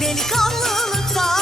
Delikanlılıkta